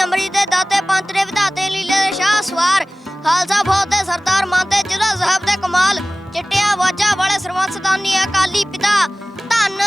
ਅੰਮ੍ਰਿਤ ਦੇ ਦਾਤੇ ਪੰਥ ਦੇ ਵਿਧਾਤੇ ਲੀਲੇ ਦੇ ਸ਼ਾਹ ਸਵਾਰ। ਖਾਲਸਾ ਫੌਜ ਦੇ ਸਰਦਾਰ ਮੰਨਦੇ ਜਿਹਦਾ ਸਾਹਿਬ ਦੇ ਕਮਾਲ। ਚਿੱਟਿਆ ਵਾਜਾ ਵਾਲੇ ਸਰਵੰਸਦਾਨੀ ਅਕਾਲੀ ਪਿਤਾ। ਧੰਨ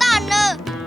ਧੰਨ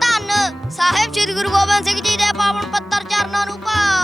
ਧੰਨ। ਸਾਹਿਬ ਸ੍ਰੀ ਗੁਰੂ ਗੋਬਿੰਦ ਸਿੰਘ ਜੀ ਦੇ ਪਾਵਨ ਪੱਤਰ ਚਰਨਾਂ ਨੂੰ ਭਾਵੇ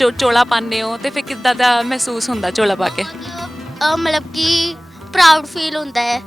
ਚੋ ਚੋਲਾ ਪਾਉਂਦੇ ਹੋ ਤੇ ਫਿਰ ਕਿੱਦਾਂ ਦਾ ਮਹਿਸੂਸ ਹੁੰਦਾ ਚੋਲਾ ਪਾ ਕੇ? ਅਹ ਮਤਲਬ ਕਿ ਪ੍ਰਾਊਡ ਫੀਲ ਹੁੰਦਾ ਹੈ।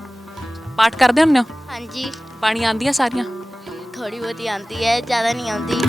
ਪਾਠ ਕਰਦੇ ਹੁੰਦੇ ਹੋ? ਹਾਂਜੀ। ਬਾਣੀ ਆਉਂਦੀਆਂ ਸਾਰੀਆਂ? ਥੋੜੀ ਬਹੁਤੀ ਆਉਂਦੀ ਹੈ ਜ਼ਿਆਦਾ ਨਹੀਂ ਆਉਂਦੀ।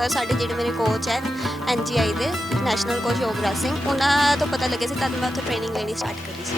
ਸਰ ਸਾਡੇ ਜਿਹੜੇ ਮੇਰੇ ਕੋਚ ਹੈ ਐਨਜੀਆਈ ਦੇ ਨੈਸ਼ਨਲ ਕੋਚ ਯੋਗਰਾਜ ਸਿੰਘ ਉਹਨਾਂ ਤੋਂ ਪਤਾ ਲੱਗੇ ਸੀ ਤਦ ਮੈਂ ਉੱਥੇ ਟ੍ਰੇਨਿੰਗ ਲੈਣੀ ਸਟਾਰਟ ਕਰੀ ਸੀ।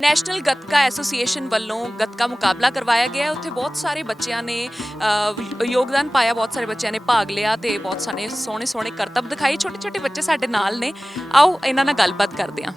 ਨੈਸ਼ਨਲ ਗੱਤਕਾ ਐਸੋਸੀਏਸ਼ਨ ਵੱਲੋਂ ਗੱਤਕਾ ਮੁਕਾਬਲਾ ਕਰਵਾਇਆ ਗਿਆ ਉੱਥੇ ਬਹੁਤ ਸਾਰੇ ਬੱਚਿਆਂ ਨੇ ਅ, ਯੋਗਦਾਨ ਪਾਇਆ ਬਹੁਤ ਸਾਰੇ ਬੱਚਿਆਂ ਨੇ ਭਾਗ ਲਿਆ ਤੇ ਬਹੁਤ ਸਾਰੇ ਸੋਹਣੇ ਸੋਹਣੇ ਕਰਤਬ ਦਿਖਾਏ। ਛੋਟੇ ਛੋਟੇ ਬੱਚੇ ਸਾਡੇ ਨਾਲ ਨੇ। ਆਓ ਇਹਨਾਂ ਨਾਲ ਗੱਲਬਾਤ ਕਰਦੇ ਹਾਂ।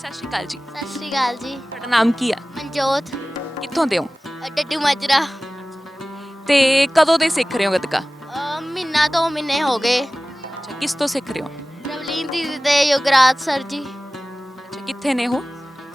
ਸਤਿ ਸ਼੍ਰੀ ਅਕਾਲ ਜੀ। ਸਤਿ ਸ਼੍ਰੀ ਅਕਾਲ ਜੀ। ਤੁਹਾਡਾ ਨਾਮ ਕੀ ਆ? ਮਨਜੋਤ। ਕਿੱਥੋਂ ਦੇ ਹੋ? ਡੱਡੂ ਮਾਜਰਾ। ਤੇ ਕਦੋਂ ਦੇ ਸਿੱਖ ਰਹੇ ਹੋ ਗੱਤਕਾ? ਮਹੀਨਾ ਦੋ ਮਹੀਨੇ ਹੋ ਗਏ। ਅੱਛਾ ਕਿਸ ਤੋਂ ਸਿੱਖ ਰਹੇ ਹੋ? ਰਵਲੀਨ ਦੀਦੀ ਤੇ ਯੁਗਰਾਜ ਸਰ ਜੀ। ਅੱਛਾ ਕਿੱਥੇ ਨੇ ਉਹ?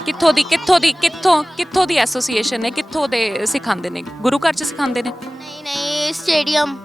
ਕਿੱਥੋਂ ਦੀ ਕਿੱਥੋਂ ਦੀ ਕਿੱਥੋਂ ਕਿੱਥੋਂ ਦੀ ਐਸੋਸੀਏਸ਼ਨ ਹੈ ਕਿੱਥੋਂ ਦੇ ਸਿਖਾਉਂਦੇ ਨੇ? ਗੁਰੂ ਘਰ ਚ ਸਿਖਾਉਂਦੇ ਨੇ? ਨਹੀਂ ਨਹੀਂ ਸਟੇਡੀਅਮ।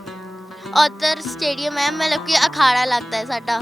ਉਧਰ ਸਟੇਡੀਅਮ ਹੈ ਮਤਲਬ ਕਿ ਅਖਾੜਾ ਲੱਗਦਾ ਹੈ ਸਾਡਾ।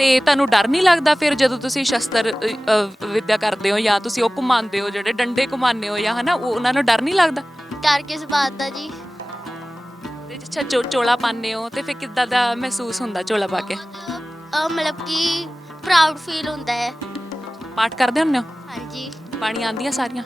ਤੇ ਤੁਹਾਨੂੰ ਡਰ ਨਹੀਂ ਲੱਗਦਾ ਫਿਰ ਜਦੋਂ ਤੁਸੀਂ ਸ਼ਸਤਰ ਅ, ਅ, ਵਿੱਦਿਆ ਕਰਦੇ ਹੋ ਜਾਂ ਤੁਸੀਂ ਉਹ ਘੁਮਾਉਂਦੇ ਹੋ ਜਿਹੜੇ ਡੰਡੇ ਘੁਮਾਉਂਦੇ ਹੋ ਜਾਂ ਹਨਾ ਉਹ- ਉਹਨਾਂ ਨੂੰ ਡਰ ਨਹੀਂ ਲੱਗਦਾ? ਡਰ ਕਿਸ ਬਾਤ ਦਾ ਜੀ? ਤੇ ਅੱਛਾ ਚੋ ਚੋਲਾ ਪਾਉਂਦੇ ਹੋ ਤੇ ਫਿਰ ਕਿੱਦਾਂ ਦਾ ਮਹਿਸੂਸ ਹੁੰਦਾ ਚੋਲਾ ਪਾ ਕੇ? ਅਹ ਮਤਲਬ ਕਿ ਪ੍ਰਾਊਡ ਫੀਲ ਹੁੰਦਾ ਹੈ। ਪਾਠ ਕਰਦੇ ਹੁੰਦੇ ਹੋ? ਹਾਂਜੀ। ਬਾਣੀ ਆਉਂਦੀਆਂ ਸਾਰੀਆਂ?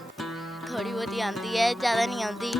ਥੋੜੀ ਬਹੁਤੀ ਆਉਂਦੀ ਹੈ ਜ਼ਿਆਦਾ ਨਹੀਂ ਆਉਂਦੀ।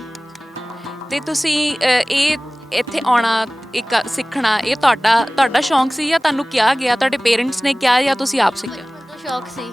ਤੇ ਤੁਸੀਂ ਅ, ਇਹ ਇੱਥੇ ਆਉਣਾ ਇੱਕ ਸਿੱਖਣਾ ਇਹ ਤੁਹਾਡਾ ਤੁਹਾਡਾ ਸ਼ੌਂਕ ਸੀ ਜਾਂ ਤੁਹਾਨੂੰ ਕਿਹਾ ਗਿਆ? ਤੁਹਾਡੇ ਪੇਰੈਂਟਸ ਨੇ ਕਿਹਾ ਜਾਂ ਤੁਸੀਂ ਆਪ ਸਿੱਖਿਆ? ਬਚਪਨ ਤੋਂ ਸ਼ੌਕ ਸੀ।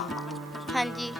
ਹਾਂਜੀ।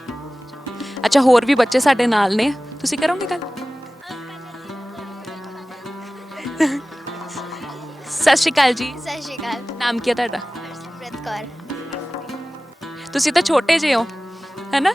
ਅੱਛਾ ਹੋਰ ਵੀ ਬੱਚੇ ਸਾਡੇ ਨਾਲ ਨੇ। ਤੁਸੀਂ ਕਰੋਗੇ ਗੱਲ? ਸਤਿ ਸ਼੍ਰੀ ਅਕਾਲ ਜੀ। ਸਤਿ ਸ਼੍ਰੀ ਅਕਾਲ। ਨਾਮ ਕੀ ਹੈ ਤੁਹਾਡਾ? ਹਰਸਿਮਰਤ ਕੌਰ। ਤੁਸੀਂ ਤਾਂ ਛੋਟੇ ਜਿਹੇ ਹੋ ਹੈਨਾ?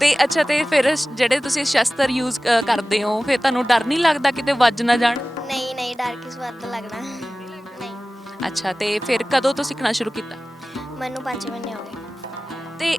ਤੇ ਅੱਛਾ ਤੇ ਫਿਰ ਜਿਹੜੇ ਤੁਸੀਂ ਸ਼ਸਤਰ ਯੂਜ਼ ਕਰਦੇ ਹੋ ਫਿਰ ਤੁਹਾਨੂੰ ਡਰ ਨਹੀਂ ਲੱਗਦਾ ਕਿਤੇ ਵੱਜ ਨਾ ਜਾਣ? ਡਰ ਕਿਸ ਬਾਤ ਦਾ ਲੱਗਣਾ। ਨਹੀਂ। ਅੱਛਾ ਤੇ ਫਿਰ ਕਦੋਂ ਤੋਂ ਸਿੱਖਣਾ ਸ਼ੁਰੂ ਕੀਤਾ? ਮੈਨੂੰ 5 ਮਹੀਨੇ ਹੋ ਗਏ। ਤੇ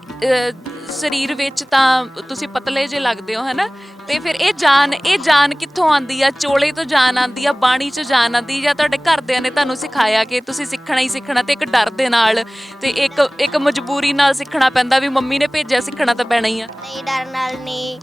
ਸਰੀਰ ਵਿੱਚ ਤਾਂ ਤੁਸੀਂ ਪਤਲੇ ਜੇ ਲੱਗਦੇ ਹੋ ਹੈਨਾ? ਤੇ ਫਿਰ ਇਹ ਜਾਨ ਇਹ ਜਾਨ ਕਿੱਥੋਂ ਆਂਦੀ ਆ? ਚੋਲੇ ਤੋਂ ਜਾਨ ਆਂਦੀ ਆ ਬਾਣੀ ਚੋਂ ਜਾਨ ਆਂਦੀ ਜਾਂ ਤੁਹਾਡੇ ਘਰਦਿਆਂ ਨੇ ਤੁਹਾਨੂੰ ਸਿਖਾਇਆ ਕਿ ਤੁਸੀਂ ਸਿੱਖਣਾ ਹੀ ਸਿੱਖਣਾ ਤੇ ਇੱਕ ਡਰ ਦੇ ਨਾਲ ਤੇ ਇੱਕ ਇੱਕ ਮਜਬੂਰੀ ਨਾਲ ਸਿੱਖਣਾ ਪੈਂਦਾ ਵੀ ਮੰਮੀ ਨੇ ਭੇਜਿਆ ਸਿੱਖਣਾ ਤਾਂ ਪੈਣਾ ਹੀ ਆ। ਨਹੀਂ ਡਰ ਨਾਲ ਨਹੀਂ।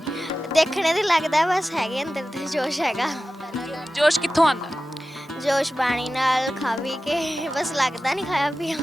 ਦੇਖਣੇ ਤੇ ਲੱਗਦਾ ਬਸ ਹੈਗੇ ਅੰਦਰ ਤੇ ਜੋਸ਼ ਹੈਗਾ। ਜੋਸ਼ ਕਿੱਥੋਂ ਆਂਦਾ ਜੋਸ਼ ਬਾਣੀ ਨਾਲ ਖਾ ਵੀ ਕੇ ਬਸ ਲੱਗਦਾ ਨਹੀਂ ਖਾਇਆ ਪੀਆ।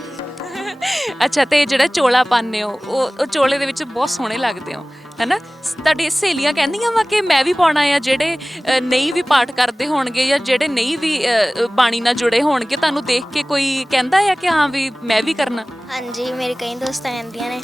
ਅੱਛਾ ਤੇ ਜਿਹੜਾ ਚੋਲਾ ਪਾਉਂਦੇ ਹੋ ਉਹ ਉਹ ਚੋਲੇ ਦੇ ਵਿੱਚ ਬਹੁਤ ਸੋਹਣੇ ਲੱਗਦੇ ਹੋ ਹੈਨਾ? ਤੁਹਾਡੀ ਸਹੇਲੀਆਂ ਕਹਿੰਦੀਆਂ ਵਾ ਕਿ ਮੈਂ ਵੀ ਪਾਉਣਾ ਆ ਜਿਹੜੇ ਅ, ਨਹੀਂ ਵੀ ਪਾਠ ਕਰਦੇ ਹੋਣਗੇ ਜਾਂ ਜਿਹੜੇ ਨਹੀਂ ਵੀ ਅ, ਬਾਣੀ ਨਾਲ ਜੁੜੇ ਹੋਣਗੇ ਤੁਹਾਨੂੰ ਦੇਖ ਕੇ ਕੋਈ ਕਹਿੰਦਾ ਆ ਕਿ ਹਾਂ ਵੀ ਮੈਂ ਵੀ ਕਰਨਾ? ਹਾਂਜੀ ਮੇਰੇ ਕਈ ਦੋਸਤਾਂ ਕਹਿੰਦੀਆਂ ਨੇ।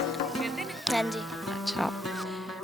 ਹਾਂਜੀ। ਅੱਛਾ।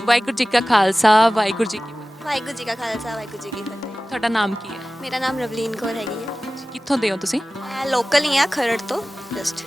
ਵਾਹਿਗੁਰੂ ਜੀ ਕਾ ਖਾਲਸਾ ਵਾਹਿਗੁਰੂ ਜੀ ਕੀ ਫਤਿਹ। ਵਾਹਿਗੁਰੂ ਜੀ ਕਾ ਖਾਲਸਾ ਵਾਹਿਗੁਰੂ ਜੀ ਕੀ ਫਤਿਹ। ਤੁਹਾਡਾ ਨਾਮ ਕੀ ਹੈ? ਮੇਰਾ ਨਾਮ ਰਵਲੀਨ ਕੌਰ ਹੈਗੀ ਹੈ। ਕਿੱਥੋਂ ਦੇ ਹੋ ਤੁਸੀਂ? ਮੈਂ ਲੋਕਲ ਹੀ ਆ ਖਰੜ ਤੋਂ ਜਸਟ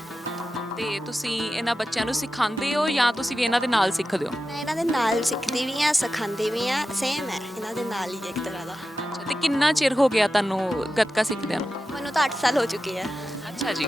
ਤੇ ਤੁਸੀਂ ਇਹਨਾਂ ਬੱਚਿਆਂ ਨੂੰ ਸਿਖਾਉਂਦੇ ਹੋ ਜਾਂ ਤੁਸੀਂ ਵੀ ਇਹਨਾਂ ਦੇ ਨਾਲ ਸਿੱਖਦੇ ਹੋ? ਮੈਂ ਇਹਨਾਂ ਦੇ ਨਾਲ ਸਿੱਖਦੀ ਵੀ ਆ ਸਿਖਾਉਂਦੀ ਵੀ ਆ ਸੇਮ ਹੈ ਇਹਨਾਂ ਦੇ ਨਾਲ ਹੀ ਇੱਕ ਤਰ੍ਹਾਂ ਦਾ। ਅੱਛਾ ਤੇ ਕਿੰਨਾ ਚਿਰ ਹੋ ਗਿਆ ਤੁਹਾਨੂੰ ਗੱਤਕਾ ਸਿੱਖਦਿਆਂ ਨੂੰ? ਮੈਨੂੰ ਤਾਂ 8 ਸਾਲ ਹੋ ਚੁੱਕੇ ਆ। ਅੱਛਾ ਜੀ।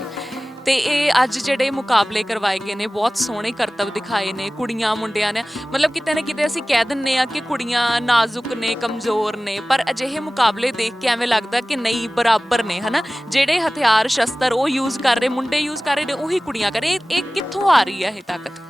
ਤੇ ਇਹ ਅੱਜ ਜਿਹੜੇ ਮੁਕਾਬਲੇ ਕਰਵਾਏ ਗਏ ਨੇ, ਬਹੁਤ ਸੋਹਣੇ ਕਰਤੱਵ ਦਿਖਾਏ ਨੇ, ਕੁੜੀਆਂ ਮੁੰਡਿਆਂ ਨੇ। ਮਤਲਬ ਕਿਤੇ ਨਾ ਕਿਤੇ ਅਸੀਂ ਕਹਿ ਦਿੰਨੇ ਆ ਕਿ ਕੁੜੀਆਂ ਨਾਜ਼ੁਕ ਨੇ, ਕਮਜ਼ੋਰ ਨੇ, ਪਰ ਅਜਿਹੇ ਮੁਕਾਬਲੇ ਦੇਖ ਕੇ ਐਵੇਂ ਲੱਗਦਾ ਕਿ ਨਹੀਂ, ਬਰਾਬਰ ਨੇ, ਹਨਾ? ਜਿਹੜੇ ਹਥਿਆਰ, ਸ਼ਸਤਰ ਉਹ ਯੂਜ਼ ਕਰ ਰਹੇ, ਮੁੰਡੇ ਯੂਜ਼ ਕਰ ਰਹੇ ਨੇ, ਉਹੀ ਕੁੜੀਆਂ ਕਰ ਰਹੇ ਇਹ ਇਹ ਕਿੱਥੋਂ ਆ ਰਹੀ ਹੈ ਇਹ ਤਾਕਤ?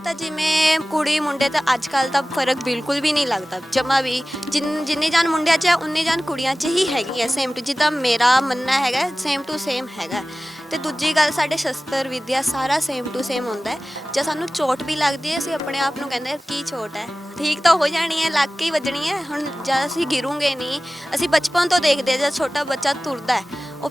ਇਹ ਤਾਂ ਜਿਵੇਂ ਕੁੜੀ ਮੁੰਡੇ ਤਾਂ ਅੱਜ ਕੱਲ ਤਾਂ ਫ਼ਰਕ ਬਿਲਕੁਲ ਵੀ ਨਹੀਂ ਲੱਗਦਾ। ਜਮਾ ਵੀ ਜਿੰਨ ਜਿੰਨੀ ਜਾਨ ਮੁੰਡਿਆਂ 'ਚ ਹੈ ਉਨੀ ਜਾਨ ਕੁੜੀਆਂ 'ਚ ਹੀ ਹੈਗੀ ਹੈ। ਸੇਮ ਟੂ ਜਿੱਦਾਂ ਮੇਰਾ ਮੰਨਣਾ ਹੈਗਾ ਸੇਮ ਟੂ ਸੇਮ ਹੈਗਾ। ਤੇ ਦੂਜੀ ਗੱਲ ਸਾਡੇ ਸ਼ਸਤਰ ਵਿਦਿਆ ਸਾਰਾ ਸੇਮ ਟੂ ਸੇਮ ਹੁੰਦਾ ਹੈ। ਜੇ ਸਾਨੂੰ ਚੋਟ ਵੀ ਲੱਗਦੀ ਹੈ ਅਸੀਂ ਆਪਣੇ ਆਪ ਨੂੰ ਕਹਿੰਦੇ ਹਾਂ, ਕੀ ਚੋਟ ਹੈ? ਠੀਕ ਤਾਂ ਹੋ ਜਾਣੀ ਹੈ ਲੱਗ ਕੇ ਹੀ ਵੱਜਣੀ ਹੈ। ਹੁਣ ਜਦ ਅਸੀਂ ਗਿਰੂਗੇ ਨਹੀਂ ਅਸੀਂ ਬਚਪਨ ਤੋਂ ਦੇਖਦੇ ਹਾਂ ਜਦ ਛੋਟਾ ਬੱਚਾ ਤੁਰਦਾ ਹੈ ਉਹ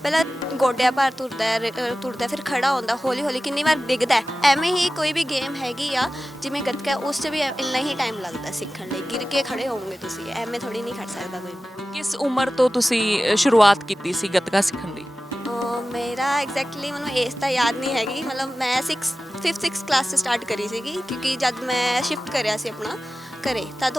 ਪਹਿਲਾਂ ਗੋਡਿਆਂ ਭਾਰ ਤੁਰਦਾ ਹੈ ਰ- ਅ, ਤੁਰਦਾ ਹੈ, ਫਿਰ ਖੜਾ ਹੁੰਦਾ ਹੌਲੀ ਹੌਲੀ ਕਿੰਨੀ ਵਾਰ ਡਿੱਗਦਾ ਹੈ। ਐਵੇਂ ਹੀ ਕੋਈ ਵੀ ਗੇਮ ਹੈਗੀ ਆ ਜਿਵੇਂ ਗੱਤਕਾ ਉਸ 'ਚ ਵੀ ਐ- ਇੰਨਾ ਹੀ ਟਾਈਮ ਲੱਗਦਾ ਸਿੱਖਣ ਲਈ। ਗਿਰ ਕੇ ਖੜੇ ਹੋਵੋਗੇ ਤੁਸੀਂ ਐਵੇਂ ਥੋੜੀ ਨਹੀਂ ਖੜ ਸਕਦਾ ਕੋਈ। ਕਿਸ ਉਮਰ ਤੋਂ ਤੁਸੀਂ ਅ, ਸ਼ੁਰੂਆਤ ਕੀਤੀ ਸੀ ਗੱਤਕਾ ਸਿੱਖਣ ਦੀ? ਅਹ ਮੇਰਾ ਐਗਜ਼ੈਕਟਲੀ ਮੈਨੂੰ ਏਜ ਤਾਂ ਯਾਦ ਨਹੀਂ ਹੈਗੀ। ਮਤਲਬ ਮੈਂ 6 5th 6 ਕਲਾਸ ਤੋਂ ਸਟਾਰਟ ਕਰੀ ਸੀਗੀ ਕਿਉਂਕਿ ਜਦ ਮੈਂ ਸ਼ਿਫਟ ਕਰਿਆ ਸੀ ਆਪਣਾ ਘਰੇ। ਤਦ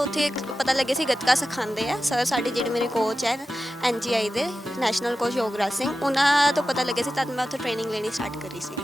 ਉੱਥੇ ਪਤਾ ਲੱਗਿਆ ਸੀ ਗੱਤਕਾ ਸਿਖਾਉਂਦੇ ਆ। ਸਰ, ਸਾਡੇ ਜਿਹੜੇ ਮੇਰੇ ਕੋਚ ਹੈ ਐਨਜੀਆਈ ਦੇ ਨੈਸ਼ਨਲ ਕੋਚ ਯੋਗਰਾਜ ਸਿੰਘ, ਉਹਨਾਂ ਤੋਂ ਪਤਾ ਲੱਗਿਆ ਸੀ ਤਦ ਮੈਂ ਉੱਥੇ ਟ੍ਰੇਨਿੰਗ ਲੈਣੀ ਸਟਾਰਟ ਕਰੀ ਸੀ।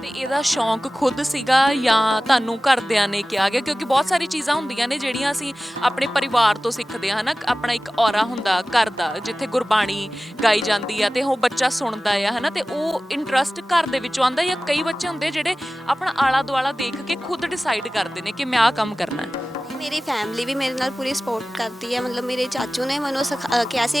ਤੇ ਇਹਦਾ ਸ਼ੌਂਕ ਖੁਦ ਸੀਗਾ ਜਾਂ ਤੁਹਾਨੂੰ ਘਰਦਿਆਂ ਨੇ ਕਿਹਾ ਗਿਆ? ਕਿਉਂਕਿ ਬਹੁਤ ਸਾਰੀ ਚੀਜ਼ਾਂ ਹੁੰਦੀਆਂ ਨੇ ਜਿਹੜੀਆਂ ਅਸੀਂ ਆਪਣੇ ਪਰਿਵਾਰ ਤੋਂ ਸਿੱਖਦੇ ਹਾਂ, ਹਨਾ? ਆਪਣਾ ਇੱਕ ਔਰਾ ਹੁੰਦਾ ਘਰ ਦਾ, ਜਿੱਥੇ ਗੁਰਬਾਣੀ ਗਾਈ ਜਾਂਦੀ ਆ ਤੇ ਉਹ ਬੱਚਾ ਸੁਣਦਾ ਆ, ਹਨਾ? ਤੇ ਉਹ ਇੰਟਰਸਟ ਘਰ ਦੇ ਵਿੱਚੋਂ ਆਉਂਦਾ ਜਾਂ ਕਈ ਬੱਚੇ ਹੁੰਦੇ ਜਿਹੜੇ ਆਪਣਾ ਆਲਾ ਦੁਆਲਾ ਦੇਖ ਕੇ ਖੁਦ ਡਿਸਾਈਡ ਕਰਦੇ ਨੇ ਕਿ ਮੈਂ ਆਹ ਕੰਮ ਕਰਨਾ ਹੈ। ਮੇਰੀ ਫੈਮਿਲੀ ਵੀ ਮੇਰੇ ਨਾਲ ਪੂਰੀ ਸਪੋਰਟ ਕਰਦੀ ਹੈ। ਮਤਲਬ ਮੇਰੇ ਚਾਚੂ ਨੇ ਮੈਨੂੰ ਸਿਖਾ- ਕਿਹਾ ਸੀ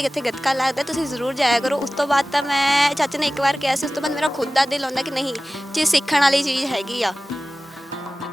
ਕਿ ਇੱਥੇ ਗੱਤਕਾ ਲੱਗਦਾ ਤੁਸੀਂ ਜ਼ਰੂਰ ਜਾਇਆ ਕਰੋ। ਉਸ ਤੋਂ ਬਾਅਦ ਤਾਂ ਮੈਂ ਚਾਚੂ ਨੇ ਇੱਕ ਵਾਰ ਕਿਹਾ ਸੀ ਉਸ ਤੋਂ ਬਾਅਦ ਮੇਰਾ ਖੁਦ ਦਾ ਦਿਲ ਹੁੰਦਾ ਕਿ ਨਹੀਂ ਚੀਜ਼ ਸਿੱਖਣ ਵਾਲੀ ਚੀਜ਼ ਹੈਗੀ ਆ।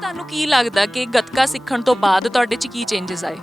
ਤੁਹਾਨੂੰ ਕੀ ਲੱਗਦਾ ਕਿ ਗੱਤਕਾ ਸਿੱਖਣ ਤੋਂ ਬਾਅਦ ਤੁਹਾਡੇ 'ਚ ਕੀ ਚੇਂਜਸ ਆਏ?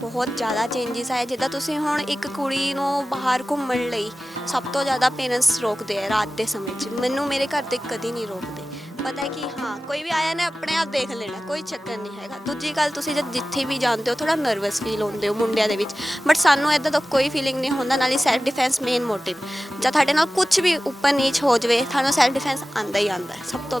ਬਹੁਤ ਜ਼ਿਆਦਾ ਚੇਂਜਸ ਆਏ। ਜਿੱਦਾਂ ਤੁਸੀਂ ਹੁਣ ਇੱਕ ਕੁੜੀ ਨੂੰ ਬਾਹਰ ਘੁੰਮਣ ਲਈ ਸਭ ਤੋਂ ਜ਼ਿਆਦਾ ਪੇਰੈਂਟਸ ਰੋਕਦੇ ਆ ਰਾਤ ਦੇ ਸਮੇਂ 'ਚ। ਮੈਨੂੰ ਮੇਰੇ ਘਰ ਤੇ ਕਦੀ ਨਹੀਂ ਰੋਕਦੇ। ਪਤਾ ਹੈ ਕਿ ਹਾਂ, ਕੋਈ ਵੀ ਆਇਆ ਨੇ, ਆਪਣੇ ਆਪ ਦੇਖ ਲੈਣਾ, ਕੋਈ ਚੱਕਰ ਨਹੀਂ ਹੈਗਾ। ਦੂਜੀ ਗੱਲ, ਤੁਸੀਂ ਜਦ ਜਿੱਥੇ ਵੀ ਜਾਂਦੇ ਹੋ ਥੋੜਾ ਨਰਵਸ ਫੀਲ ਹੁੰਦੇ ਹੋ ਮੁੰਡਿਆਂ ਦੇ ਵਿੱਚ। ਬਟ ਸਾਨੂੰ ਇਦਾਂ ਦਾ ਕੋਈ ਫੀਲਿੰਗ ਨਹੀਂ ਹੁੰਦਾ, ਨਾਲੇ ਸੈਲਫ ਡਿਫੈਂਸ ਮੇਨ ਮੋਟਿਵ ਜਾਂ ਤੁਹਾਡੇ ਨਾਲ ਕੁਝ ਵੀ ਉੱਪਰ ਨੀਚ ਹੋ ਜਾਵੇ, ਤੁਹਾਨੂੰ ਸੈਲਫ ਡਿਫੈਂਸ ਆਂਦਾ ਹੀ ਆਂਦਾ ਸਭ ਤੋਂ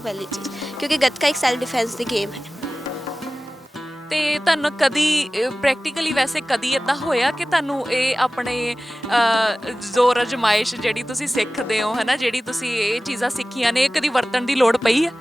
ਪਹਿਲੀ ਚੀਜ਼। ਕਿਉਂਕਿ ਗੱਤਕਾ ਇੱਕ ਸੈਲਫ ਡਿਫੈਂਸ ਦੀ ਗੇਮ ਹੈ। ਤੇ ਤੁਹਾਨੂੰ ਕਦੀ ਪ੍ਰੈਕਟੀਕਲੀ ਵੈਸੇ ਕਦੀ ਇਦਾਂ ਹੋਇਆ ਕਿ ਤੁਹਾਨੂੰ ਇਹ ਆਪਣੇ ਜ਼ੋਰ ਅਜਮਾਇਸ਼ ਜਿਹੜੀ ਤੁਸੀਂ ਸਿੱਖਦੇ ਹੋ ਹਨਾ ਜਿਹੜੀ ਤੁਸੀਂ ਇਹ ਚੀਜ਼ਾਂ ਸਿੱਖੀਆਂ ਨੇ ਇਹ ਕਦੀ ਵਰਤਣ ਦੀ ਲੋੜ ਪਈ ਹੈ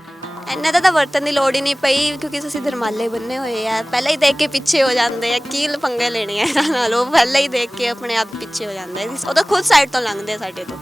ਇਹਨਾਂ ਦਾ ਤਾਂ ਵਰਤਨ ਦੀ ਲੋੜ ਹੀ ਨਹੀਂ ਪਈ ਕਿਉਂਕਿ ਤੁਸੀਂ ਦਰਮਾਲੇ ਬੰਨੇ ਹੋਏ ਆ। ਪਹਿਲਾਂ ਹੀ ਦੇਖ ਕੇ ਪਿੱਛੇ ਹੋ ਜਾਂਦੇ ਆ ਕੀ ਲਫੰਗੇ ਲੈਣੇ ਆ ਇਹਨਾਂ ਨਾਲ? ਉਹ ਪਹਿਲਾਂ ਹੀ ਦੇਖ ਕੇ ਆਪਣੇ ਆਪ ਪਿੱਛੇ ਹੋ ਜਾਂਦੇ ਉਹ ਤਾਂ ਖੁਦ ਸਾਈਡ ਤੋਂ ਲੰਘਦੇ ਆ ਸਾਡੇ ਤੋਂ।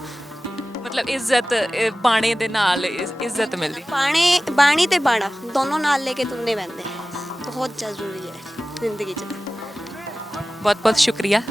ਮਤਲਬ ਇੱਜ਼ਤ ਬਾਣੇ ਦੇ ਨਾਲ ਇੱਜ਼- ਇੱਜ਼ਤ ਮਿਲਦੀ। ਬਾਣੀ ਬਾਣੀ ਤੇ ਬਾਣਾ ਦੋਨੋਂ ਨਾਲ ਲੈ ਕੇ ਤੁਰਨੇ ਪੈਂਦੇ ਆ। ਬਹੁਤ ਜ਼ਰੂਰੀ ਹੈ ਜ਼ਿੰਦਗੀ 'ਚ ਬਹੁਤ ਬਹੁਤ ਸ਼ੁਕਰੀਆ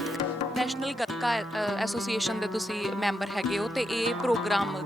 ਨੈਸ਼ਨਲ ਗੱਤਕਾ ਐਸੋਸੀਏਸ਼ਨ ਦੇ ਤੁਸੀਂ ਮੈਂਬਰ ਹੈਗੇ ਹੋ ਤੇ ਇਹ ਪ੍ਰੋਗਰਾਮ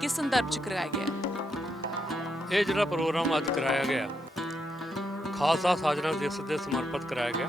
ਕਿਸ ਸੰਦਰਭ ਚ ਕਰਾਇਆ ਗਿਆ ਹੈ? ਇਹ ਜਿਹੜਾ ਪ੍ਰੋਗਰਾਮ ਅੱਜ ਕਰਾਇਆ ਗਿਆ ਖਾਲਸਾ ਸਾਜਨਾ ਦਿਵਸ ਦੇ ਸਮਰਪਿਤ ਕਰਾਇਆ ਗਿਆ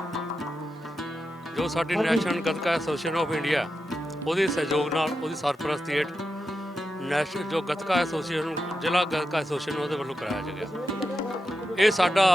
ਜੋ ਸਾਡੀ national gatka association of India ਉਹਦੇ ਸਹਿਯੋਗ ਨਾਲ ਉਹਦੀ ਸਰਪ੍ਰਸਤੀ ਹੇਠ ਨੈਸ਼ਨਲ ਜੋ ਗੱਤਕਾ ਐਸੋਸੀਏਸ਼ਨ ਜ਼ਿਲ੍ਹਾ ਗੱਤਕਾ ਐਸੋਸੀਏਸ਼ਨ ਉਹਦੇ ਵੱਲੋਂ ਕਰਾਇਆ ਗਿਆ ਇਹ ਸਾਡਾ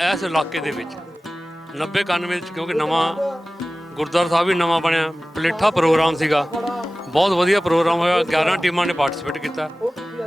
ਇਸ ਇਲਾਕੇ ਦੇ ਵਿੱਚ 90 91 ਵਿੱਚ ਕਿਉਂਕਿ ਨਵਾਂ ਗੁਰਦੁਆਰਾ ਸਾਹਿਬ ਵੀ ਨਵਾਂ ਬਣਿਆ ਪਲੇਠਾ ਪ੍ਰੋਗਰਾਮ ਸੀਗਾ। ਬਹੁਤ ਵਧੀਆ ਪ੍ਰੋਗਰਾਮ ਹੋਇਆ 11 ਟੀਮਾਂ ਨੇ ਪਾਰਟਿਸਿਪੇਟ ਕੀਤਾ।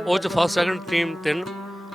ਉਹ ਚ ਫਸਟ ਸੈਕੰਡ ਟੀਮ ਤਿੰਨ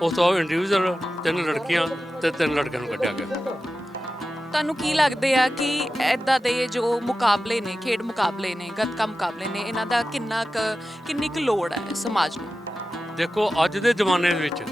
ਉਸ ਤੋਂ ਬਾਅਦ ਇੰਡੀਵਿਜੂਅਲ ਤਿੰਨ ਲੜਕੀਆਂ ਤੇ ਤਿੰਨ ਲੜਕਿਆਂ ਨੂੰ ਕੱਢਿਆ ਗਿਆ। ਤੁਹਾਨੂੰ ਕੀ ਲੱਗਦੇ ਆ ਕਿ ਐਦਾਂ ਦੇ ਜੋ ਮੁਕਾਬਲੇ ਨੇ ਖੇਡ ਮੁਕਾਬਲੇ ਨੇ ਗੱਤਕਾ ਮੁਕਾਬਲੇ ਨੇ ਇਹਨਾਂ ਦਾ ਕਿੰਨਾ ਕੁ ਕਿੰਨੀ ਕੁ ਲੋੜ ਹੈ ਸਮਾਜ ਨੂੰ? ਦੇਖੋ ਅੱਜ ਦੇ ਜ਼ਮਾਨੇ ਦੇ ਵਿੱਚ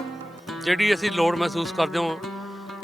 ਜਿਹੜੀ ਅਸੀਂ ਲੋੜ ਮਹਿਸੂਸ ਕਰਦੇ ਹਾਂ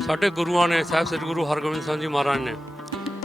ਸਾਡੇ ਗੁਰੂਆਂ ਨੇ, ਸਾਹਿਬ ਸ੍ਰੀ ਗੁਰੂ ਹਰਗੋਬਿੰਦ ਸਾਹਿਬ ਜੀ ਮਹਾਰਾਜ ਨੇ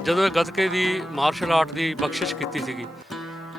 ਜਦੋਂ ਇਹ ਗੱਤਕੇ ਦੀ ਮਾਰਸ਼ਲ ਆਰਟ ਦੀ ਬਖਸ਼ਿਸ਼ ਕੀਤੀ ਸੀਗੀ,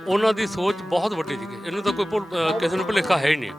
ਉਹਨਾਂ ਦੀ ਸੋਚ ਬਹੁਤ ਵੱਡੀ ਸੀਗੀ। ਇਹਨੂੰ ਤਾਂ ਕੋਈ ਭੁੱਲ- ਕਿਸੇ ਨੂੰ ਭੁਲੇਖਾ ਹੈ ਹੀ ਨਹੀਂ।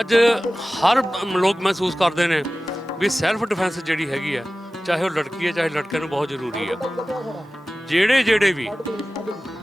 ਅੱਜ ਹਰ ਲੋਕ ਮਹਿਸੂਸ ਕਰਦੇ ਨੇ ਵੀ ਸੈਲਫ ਡਿਫੈਂਸ ਜਿਹੜੀ ਹੈਗੀ ਆ, ਚਾਹੇ ਉਹ ਲੜਕੀ ਹੈ ਚਾਹੇ ਲੜਕਿਆਂ ਨੂੰ ਬਹੁਤ ਜ਼ਰੂਰੀ ਹੈ ਜਿਹੜੇ ਜਿਹੜੇ ਵੀ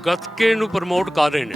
ਗੱਤਕੇ ਨੂੰ ਪ੍ਰਮੋਟ ਕਰ ਰਹੇ ਨੇ,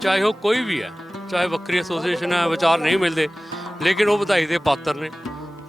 ਚਾਹੇ ਉਹ ਕੋਈ ਵੀ ਹੈ ਚਾਹੇ ਵੱਖਰੀ ਐਸੋਸੀਏਸ਼ਨ ਹੈ ਵਿਚਾਰ ਨਹੀਂ ਮਿਲਦੇ, ਲੇਕਿਨ ਉਹ ਵਧਾਈ ਦੇ ਪਾਤਰ ਨੇ।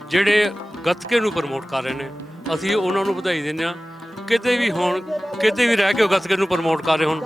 ਜਿਹੜੇ ਗੱਤਕੇ ਨੂੰ ਪ੍ਰਮੋਟ ਕਰ ਰਹੇ ਨੇ। ਅਸੀਂ ਉਹਨਾਂ ਨੂੰ ਵਧਾਈ ਦਿੰਦੇ ਹਾਂ। ਕਿਤੇ ਵੀ ਹੋਣ ਕਿਤੇ ਵੀ ਰਹਿ ਕੇ ਉਹ ਗੱਤਕੇ ਨੂੰ ਪ੍ਰਮੋਟ ਕਰ ਰਹੇ ਹੋਣ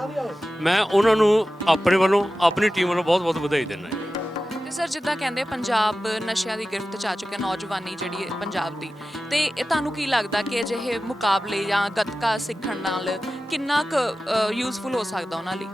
ਮੈਂ ਉਹਨਾਂ ਨੂੰ ਆਪਣੇ ਵੱਲੋਂ ਆਪਣੀ ਟੀਮ ਵੱਲੋਂ ਬਹੁਤ ਬਹੁਤ ਵਧਾਈ ਦਿੰਦਾ ਹਾਂ। ਤੇ ਸਰ ਜਿੱਦਾਂ ਕਹਿੰਦੇ ਪੰਜਾਬ ਨਸ਼ਿਆਂ ਦੀ ਗਿਰਫਤ ਚ ਆ ਚੁੱਕਿਆ ਨੌਜਵਾਨੀ ਜਿਹੜੀ ਹੈ ਪੰਜਾਬ ਦੀ। ਤੇ ਇਹ ਤੁਹਾਨੂੰ ਕੀ ਲੱਗਦਾ ਕਿ ਅਜਿਹੇ ਮੁਕਾਬਲੇ ਜਾਂ ਗੱਤਕਾ ਸਿੱਖਣ ਨਾਲ ਕਿੰਨਾ ਕੁ ਯੂਜ਼ਫੁਲ ਹੋ ਸਕਦਾ ਉਹਨਾਂ ਲਈ?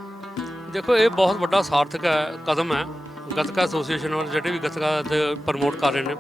ਦੇਖੋ ਇਹ ਬਹੁਤ ਵੱਡਾ ਸਾਰਥਕ ਹੈ ਕਦਮ ਹੈ। ਗੱਤਕਾ ਐਸੋਸੀਏਸ਼ਨ ਵਾਲੇ ਜਿਹੜੇ ਵੀ ਗੱਤਕਾ ਪ੍ਰਮੋਟ ਕਰ ਰਹੇ ਨੇ।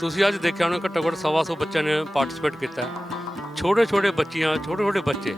ਤੁਸੀਂ ਅੱਜ ਦੇਖਿਆ ਹੋਣਾ ਘੱਟੋ ਘੱਟ ਸਵਾ ਸੌ ਬੱਚਿਆਂ ਨੇ ਪਾਰਟਿਸਿਪੇਟ ਕੀਤਾ ਛੋਟੇ ਛੋਟੇ ਬੱਚੀਆਂ ਛੋਟੇ ਛੋਟੇ ਬੱਚੇ।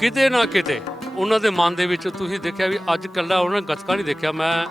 ਕਿਤੇ ਨਾ ਕਿਤੇ ਉਹਨਾਂ ਦੇ ਮਨ ਦੇ ਵਿੱਚ ਤੁਸੀਂ ਦੇਖਿਆ ਵੀ ਅੱਜ ਕੱਲਾ ਉਹਨਾਂ ਨੇ ਗੱਤਕਾ ਨਹੀਂ ਦੇਖਿਆ। ਮੈਂ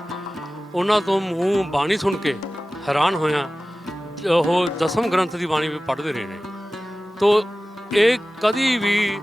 ਉਹਨਾਂ ਤੋਂ ਮੂੰਹ ਬਾਣੀ ਸੁਣ ਕੇ ਹੈਰਾਨ ਹੋਇਆ। ਉਹ ਦਸਮ ਗ੍ਰੰਥ ਦੀ ਬਾਣੀ ਵੀ ਪੜ੍ਹਦੇ ਰਹੇ ਨੇ। ਤੋ ਇਹ ਕਦੀ ਵੀ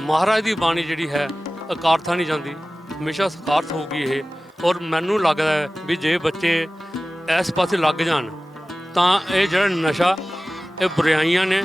ਮਹਾਰਾਜ ਦੀ ਬਾਣੀ ਜਿਹੜੀ ਹੈ ਅਕਾਰਥਾ ਨਹੀਂ ਜਾਂਦੀ। ਹਮੇਸ਼ਾ ਸਕਾਰਥ ਹੋਊਗੀ ਇਹ। ਔਰ ਮੈਨੂੰ ਲੱਗਦਾ ਵੀ ਜੇ ਬੱਚੇ ਇਸ ਪਾਸੇ ਲੱਗ ਜਾਣ ਤਾਂ ਇਹ ਜਿਹੜਾ ਨਸ਼ਾ ਇਹ ਬੁਰਾਈਆਂ ਨੇ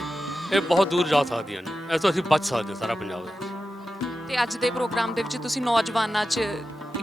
ਇਹ ਬਹੁਤ ਦੂਰ ਜਾ ਸਕਦੀਆਂ ਨੇ। ਤੋਂ ਅਸੀਂ ਬਚ ਸਕਦੇ ਸਾਰਾ ਪੰਜਾਬ ਦੇ ਤੇ ਅੱਜ ਦੇ ਪ੍ਰੋਗਰਾਮ ਦੇ ਵਿੱਚ ਤੁਸੀਂ ਨੌਜਵਾਨਾਂ 'ਚ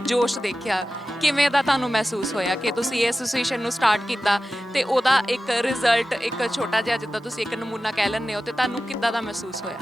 ਜੋਸ਼ ਦੇਖਿਆ। ਕਿਵੇਂ ਦਾ ਤੁਹਾਨੂੰ ਮਹਿਸੂਸ ਹੋਇਆ ਕਿ ਤੁਸੀਂ ਇਹ ਐਸੋਸੀਏਸ਼ਨ ਨੂੰ ਸਟਾਰਟ ਕੀਤਾ ਤੇ ਉਹਦਾ ਇੱਕ ਰਿਜ਼ਲਟ ਇੱਕ ਛੋਟਾ ਜਿਹਾ ਜਿੱਦਾਂ ਤੁਸੀਂ ਇੱਕ ਨਮੂਨਾ ਕਹਿ ਲੈਂਦੇ ਹੋ ਤੇ ਤੁਹਾਨੂੰ ਕਿੱਦਾਂ ਦਾ ਮਹਿਸੂਸ ਹੋਇਆ?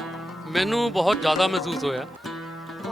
ਮੈਨੂੰ ਬਹੁਤ ਜ਼ਿਆਦਾ ਮਹਿਸੂਸ ਹੋਇਆ।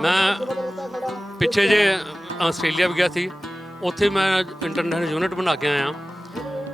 ਮੈਂ ਪਿੱਛੇ ਜੇ ਆਸਟ੍ਰੇਲੀਆ ਵੀ ਗਿਆ ਸੀ ਉੱਥੇ ਮੈਂ ਇੰਟਰਨੈਸ਼ਨਲ ਯੂਨਿਟ ਬਣਾ ਕੇ ਆਇਆ।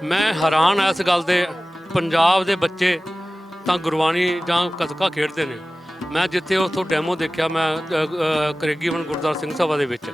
ਮੈਂ ਹੈਰਾਨ ਆ ਇਸ ਗੱਲ ਦੇ। ਪੰਜਾਬ ਦੇ ਬੱਚੇ ਤਾਂ ਗੁਰਬਾਣੀ ਜਾਂ ਕਥਕਾ ਖੇਡਦੇ ਨੇ। ਮੈਂ ਜਿੱਥੇ ਉੱਥੋਂ ਡੈਮੋ ਦੇਖਿਆ, ਮੈਂ ਕਰੇਗੀਵਨ ਗੁਰਦੁਆਰਾ ਸਿੰਘ ਸਭਾ ਦੇ ਵਿੱਚ।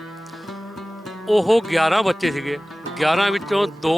ਉਹ 11 ਬੱਚੇ ਸੀਗੇ। 11 ਵਿੱਚੋਂ ਦੋ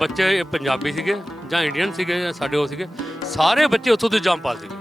ਬੱਚੇ ਪੰਜਾਬੀ ਸੀਗੇ ਜਾਂ ਇੰਡੀਅਨ ਸੀਗੇ ਜਾਂ ਸਾਡੇ ਉਹ ਸੀਗੇ। ਸਾਰੇ ਬੱਚੇ ਉੱਥੋਂ ਦੇ ਜੰਪਾਲ ਸੀਗੇ।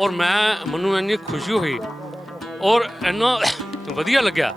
ਔਰ ਮੈਂ, ਮੈਨੂੰ ਇੰਨੀ ਖੁਸ਼ੀ ਹੋਈ। ਔਰ ਇੰਨਾ ਵਧੀਆ ਲੱਗਿਆ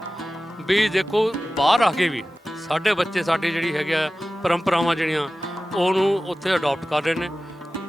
ਵੀ ਦੇਖੋ, ਬਾਹਰ ਆ ਕੇ ਵੀ ਸਾਡੇ ਬੱਚੇ ਸਾਡੀ ਜਿਹੜੀ ਹੈਗੇ ਆ ਪਰੰਪਰਾਵਾਂ ਜਿਹੜੀਆਂ, ਉਹਨੂੰ ਉੱਥੇ ਅਡਾਪਟ ਕਰ ਰਹੇ ਨੇ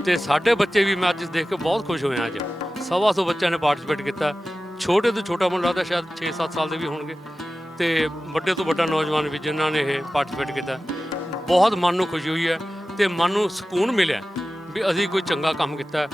ਤੇ ਸਾਡੇ ਬੱਚੇ ਵੀ ਮੈਂ ਅੱਜ ਦੇਖ ਕੇ ਬਹੁਤ ਖੁਸ਼ ਹੋਇਆ ਅੱਜ। ਸਵਾ ਸੌ ਬੱਚਿਆਂ ਨੇ ਪਾਰਟਿਸਿਪੇਟ ਕੀਤਾ। ਛੋਟੇ ਤੋਂ ਛੋਟਾ ਮੁੰਡਾ ਤਾਂ ਸ਼ਾਇਦ 6-7 ਸਾਲ ਦੇ ਵੀ ਹੋਣਗੇ। ਤੇ ਵੱਡੇ ਤੋਂ ਵੱਡਾ ਨੌਜਵਾਨ ਵੀ ਜਿਨ੍ਹਾਂ ਨੇ ਇਹ ਪਾਰਟਿਸਿਪੇਟ ਕੀਤਾ। ਬਹੁਤ ਮਨ ਨੂੰ ਖੁਸ਼ੀ ਹੋਈ ਹੈ ਤੇ ਮਨ ਨੂੰ ਸਕੂਨ ਮਿਲਿਆ ਵੀ ਅਸੀਂ ਕੋਈ ਚੰਗਾ ਕੰਮ ਕੀਤਾ।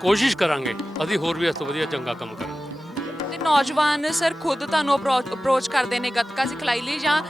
ਕੋਸ਼ਿਸ਼ ਕਰਾਂਗੇ, ਅਸੀਂ ਹੋਰ ਵੀ ਇਸ ਤੋਂ ਵਧੀਆ ਚੰਗਾ ਕੰਮ ਕਰਾਂਗੇ। ਤੇ ਨੌਜਵਾਨ ਸਰ ਖੁਦ ਤੁਹਾਨੂੰ ਅਪਰੋਚ ਕਰਦੇ ਨੇ ਗੱਤਕਾ ਸਿਖਲਾਈ ਲਈ ਜਾਂ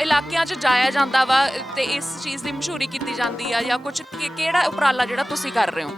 ਇਲਾਕਿਆਂ 'ਚ ਜਾਇਆ ਜਾਂਦਾ ਵਾ ਤੇ ਇਸ ਚੀਜ਼ ਦੀ ਮਸ਼ਹੂਰੀ ਕੀਤੀ ਜਾਂਦੀ ਆ ਜਾਂ ਕੁਝ ਕਿਹੜਾ ਉਪਰਾਲਾ ਜਿਹੜਾ ਤੁਸੀਂ ਕਰ ਰਹੇ ਹੋ?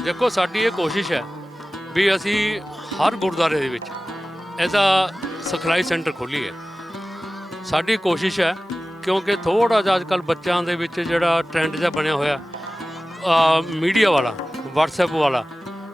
ਦੇਖੋ, ਸਾਡੀ ਇਹ ਕੋਸ਼ਿਸ਼ ਹੈ ਵੀ ਅਸੀਂ ਹਰ ਗੁਰਦੁਆਰੇ ਦੇ ਵਿੱਚ ਇਹਦਾ ਸਿਖਲਾਈ ਸੈਂਟਰ ਖੋਲੀਏ। ਸਾਡੀ ਕੋਸ਼ਿਸ਼ ਹੈ ਕਿਉਂਕਿ ਥੋੜਾ ਜਿਹਾ ਅੱਜਕੱਲ ਬੱਚਿਆਂ ਦੇ ਵਿੱਚ ਜਿਹੜਾ ਟ੍ਰੈਂਡ ਜਿਹਾ ਬਣਿਆ ਹੋਇਆ ਮੀਡੀਆ ਵਾਲਾ, WhatsApp ਵਾਲਾ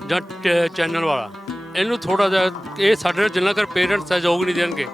ਜਾਂ ਚੈਨਲ ਵਾਲਾ, ਇਹਨੂੰ ਥੋੜਾ ਜਿਹਾ, ਇਹ ਸਾਡੇ ਨਾਲ ਜਿੰਨਾ ਕਰ ਪੇਰੈਂਟਸ ਸਹਿਯੋਗ ਨਹੀਂ ਦੇਣਗੇ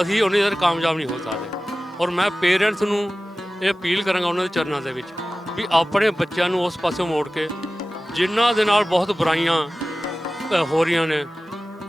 ਅਸੀਂ ਉਨੀ ਦਰ ਕਾਮਯਾਬ ਨਹੀਂ ਹੋ ਸਕਦੇ। ਔਰ ਮੈਂ ਪੇਰੈਂਟਸ ਨੂੰ ਇਹ ਅਪੀਲ ਕਰਾਂਗਾ ਉਹਨਾਂ ਦੇ ਚਰਨਾਂ ਦੇ ਵਿੱਚ ਵੀ ਆਪਣੇ ਬੱਚਿਆਂ ਨੂੰ ਉਸ ਪਾਸੇ ਮੋੜ ਕੇ ਜਿਨ੍ਹਾਂ ਦੇ ਨਾਲ ਬਹੁਤ ਬੁਰਾਈਆਂ ਹੋ ਰਹੀਆਂ ਨੇ,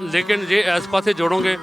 ਲੇਕਿਨ ਜੇ ਇਸ ਪਾਸੇ ਜੋੜੋਗੇ,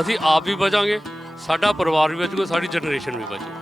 ਅਸੀਂ ਆਪ ਵੀ ਬਚਾਂਗੇ, ਸਾਡਾ ਪਰਿਵਾਰ ਵੀ ਬਚੂਗਾ, ਸਾਡੀ ਜਨਰੇਸ਼ਨ ਵੀ ਬਚੂਗੀ।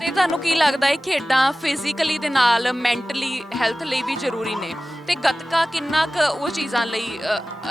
ਤੇ ਤੁਹਾਨੂੰ ਕੀ ਲੱਗਦਾ ਹੈ ਖੇਡਾਂ ਫਿਜ਼ੀਕਲੀ ਦੇ ਨਾਲ ਮੈਂਟਲੀ ਹੈਲਥ ਲਈ ਵੀ ਜ਼ਰੂਰੀ ਨੇ? ਤੇ ਗੱਤਕਾ ਕਿੰਨਾ ਕੁ ਉਹ ਚੀਜ਼ਾਂ ਲਈ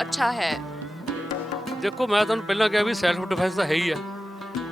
ਅੱਛਾ ਹੈ? ਦੇਖੋ, ਮੈਂ ਤੁਹਾਨੂੰ ਪਹਿਲਾਂ ਕਿਹਾ ਵੀ ਸੈਲਫ ਡਿਫੈਂਸ ਤਾਂ ਹੈ ਹੀ ਆ।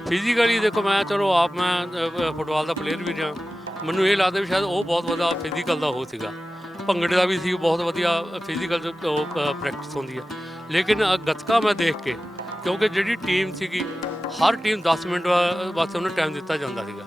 ਫਿਜ਼ੀਕਲੀ ਦੇਖੋ, ਮੈਂ ਚਲੋ ਆਪ ਮੈਂ ਫੁੱਟਬਾਲ ਦਾ ਪਲੇਅਰ ਵੀ ਰਿਹਾ। ਮੈਨੂੰ ਇਹ ਲੱਗਦਾ ਵੀ ਸ਼ਾਇਦ ਉਹ ਬਹੁਤ ਵਧੀਆ ਫਿਜ਼ੀਕਲ ਦਾ ਹੋ ਸੀਗਾ। ਭੰਗੜੇ ਦਾ ਵੀ ਸੀ ਬਹੁਤ ਵਧੀਆ ਫਿਜ਼ੀਕਲ ਪ੍ਰੈਕਟਿਸ ਹੁੰਦੀ ਹੈ ਲੇਕਿਨ ਗੱਤਕਾ ਮੈਂ ਦੇਖ ਕੇ, ਕਿਉਂਕਿ ਜਿਹੜੀ ਟੀਮ ਸੀਗੀ, ਹਰ ਟੀਮ 10 ਮਿੰਟ ਵਾਸਤੇ ਉਹਨੂੰ ਟਾਈਮ ਦਿੱਤਾ ਜਾਂਦਾ ਸੀਗਾ।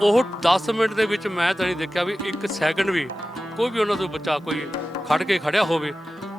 ਉਹ 10 ਮਿੰਟ ਦੇ ਵਿੱਚ ਮੈਂ ਤਾਂ ਨਹੀਂ ਦੇਖਿਆ ਵੀ ਇੱਕ ਸੈਕਿੰਡ ਵੀ ਕੋਈ ਵੀ ਉਹਨਾਂ ਤੋਂ ਬੱਚਾ ਕੋਈ ਖੜ ਕੇ ਖੜਿਆ ਹੋਵੇ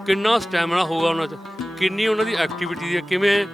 ਕਿੰਨਾ ਸਟੈਮਿਨਾ ਹੋਊਗਾ ਉਹਨਾਂ 'ਚ? ਕਿੰਨੀ ਉਹਨਾਂ ਦੀ ਐਕਟੀਵਿਟੀ ਹੈ? ਕਿਵੇਂ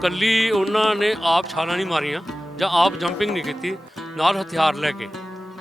ਕੱਲੀ ਉਹਨਾਂ ਨੇ ਆਪ ਛਾਲਾਂ ਨਹੀਂ ਮਾਰੀਆਂ ਜਾਂ ਆਪ ਜੰਪਿੰਗ ਨਹੀਂ ਕੀਤੀ, ਨਾਲ ਹਥਿਆਰ ਲੈ ਕੇ,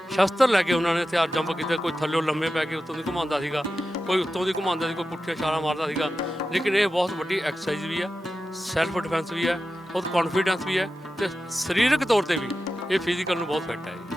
ਸ਼ਸਤਰ ਲੈ ਕੇ ਉਹਨਾਂ ਨੇ ਹਥਿਆਰ ਜੰਪ ਕੀਤੇ, ਕੋਈ ਥੱਲੇ ਲੰਮੇ ਪੈ ਕੇ ਉੱਤੋਂ ਦੀ ਘੁਮਾਉਂਦਾ ਸੀਗਾ, ਕੋਈ ਉੱਤੋਂ ਦੀ ਘੁਮਾਉਂਦਾ ਸੀ, ਕੋਈ ਪੁੱਠੀਆਂ ਛਾਲਾਂ ਮਾਰਦਾ ਸੀਗਾ, ਲੇਕਿਨ ਇਹ ਬਹੁਤ ਵੱਡੀ ਐਕਸਰਸਾਈਜ਼ ਵੀ ਹੈ ਸੈਲਫ ਡਿਫੈਂਸ ਵੀ ਹੈ, ਬਹੁਤ ਕੌਨਫੀਡੈਂਸ ਵੀ ਹੈ ਤੇ ਸਰੀਰਕ ਤੌਰ ਤੇ ਵੀ ਇਹ ਫਿਜ਼ੀਕਲ ਨੂੰ ਬਹੁਤ ਫਿੱਟ ਹੈ ਜੀ।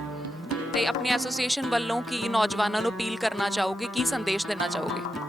ਤੇ ਆਪਣੀ ਐਸੋਸੀਏਸ਼ਨ ਵੱਲੋਂ ਕੀ ਨੌਜਵਾਨਾਂ ਨੂੰ ਅਪੀਲ ਕਰਨਾ ਚਾਹੋਗੇ? ਕੀ ਸੰਦੇਸ਼ ਦੇਣਾ ਚਾਹੋਗੇ?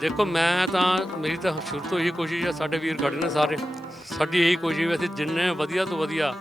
ਦੇਖੋ, ਮੈਂ ਤਾਂ, ਮੇਰੀ ਤਾਂ ਸ਼ੁਰੂ ਤੋਂ ਇਹੀ ਕੋਸ਼ਿਸ਼ ਹੈ ਸਾਡੇ ਵੀਰ ਖੜੇ ਨੇ ਸਾਰੇ। ਸਾਡੀ ਇਹੀ ਕੋਸ਼ਿਸ਼ ਹੈ ਅਸੀਂ ਜਿੰਨੇ ਵਧੀਆ ਤੋਂ ਵਧੀਆ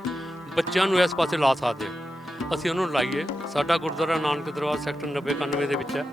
ਬੱਚਿਆਂ ਨੂੰ ਇਸ ਪਾਸੇ ਲਾ ਸਕਦੇ ਹਾਂ। ਅਸੀਂ ਉਹਨੂੰ ਲਾਈਏ। ਸਾਡਾ ਗੁਰਦੁਆਰਾ ਨਾਨਕ ਦਰਬਾਰ ਸੈਕਟਰ 90 91 ਦੇ ਵਿੱਚ ਹੈ।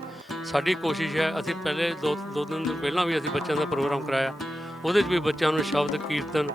ਸਾਡੀ ਕੋਸ਼ਿਸ਼ ਹੈ, ਅਸੀਂ ਪਹਿਲੇ ਦੋ ਦੋ ਦਿਨ ਪਹਿਲਾਂ ਵੀ ਅਸੀਂ ਬੱਚਿਆਂ ਦਾ ਪ੍ਰੋਗਰਾਮ ਕਰਾਇਆ। ਉਹਦੇ 'ਚ ਵੀ ਬੱਚਿਆਂ ਨੂੰ ਸ਼ਬਦ, ਕੀਰਤਨ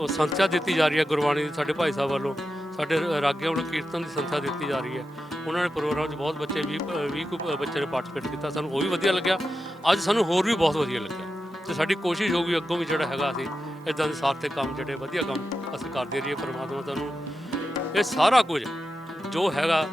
ਉਹ ਸੰਥਿਆ ਦਿੱਤੀ ਜਾ ਰਹੀ ਹੈ ਗੁਰਬਾਣੀ ਦੀ, ਸਾਡੇ ਭਾਈ ਸਾਹਿਬ ਵੱਲੋਂ। ਸਾਡੇ ਰਾਗਿਆਂ ਵੱਲੋਂ ਕੀਰਤਨ ਦੀ ਸੰਥਿਆ ਦਿੱਤੀ ਜਾ ਰਹੀ ਹੈ। ਉਹਨਾਂ ਨੇ ਪ੍ਰੋਗਰਾਮ 'ਚ ਬਹੁਤ ਬੱਚੇ 20 20 ਕੁ ਬੱਚੇ ਨੇ ਪਾਰਟਿਸਿਪੇਟ ਕੀਤਾ। ਸਾਨੂੰ ਉਹ ਵੀ ਵਧੀਆ ਲੱਗਿਆ। ਅੱਜ ਸਾਨੂੰ ਹੋਰ ਵੀ ਬਹੁਤ ਵਧੀਆ ਲੱਗਿਆ। ਤੇ ਸਾਡੀ ਕੋਸ਼ਿਸ਼ ਹੋਊਗੀ ਅੱਗੋਂ ਵੀ ਜਿਹੜਾ ਹੈਗਾ ਅਸੀਂ ਇਦਾਂ ਦੇ ਸਾਰਥਕ ਕੰਮ ਜਿਹੜੇ ਵਧੀਆ ਕੰਮ ਅਸੀਂ ਕਰਦੇ ਰਹੀਏ, ਪਰਮਾਤਮਾ ਤੁਹਾਨੂੰ ਇਹ ਸਾਰਾ ਕੁਝ ਜੋ ਹੈਗਾ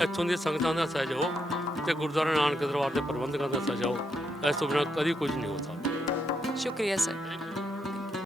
ਇੱਥੋਂ ਦੀਆਂ ਸੰਗਤਾਂ ਦਾ ਸਹਿਯੋਗ ਤੇ ਗੁਰਦੁਆਰਾ ਨਾਨਕ ਦਰਬਾਰ ਦੇ ਪ੍ਰਬੰਧਕਾਂ ਦਾ ਸਹਿਯੋਗ ਇਸ ਤੋਂ ਬਿਨਾਂ ਕਦੀ ਕੁਝ ਨਹੀਂ ਹੋ ਸਕਦਾ। ਸ਼ੁਕਰੀਆ ਸਰ।